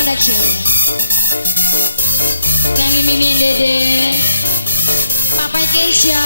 Production Nyanyi Mimin Dede Papa Keisha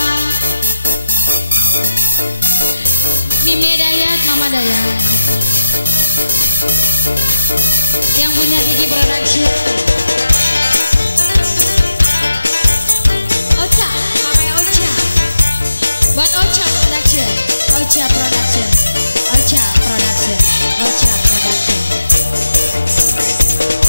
Mimi Dayat, Mama Dayat Yang punya Kiki Production. Ocha, Papa Ocha. Buat Ocha Production. Ocha Production.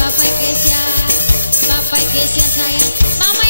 Papai Kesia, Papai Kesia sayang, Mama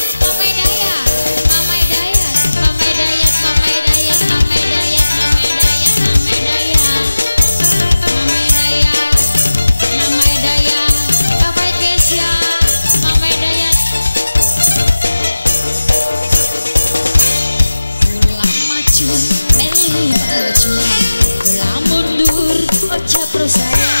te aproximar.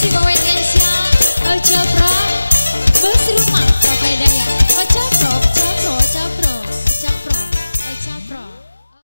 si yang Nesya Ojo Pro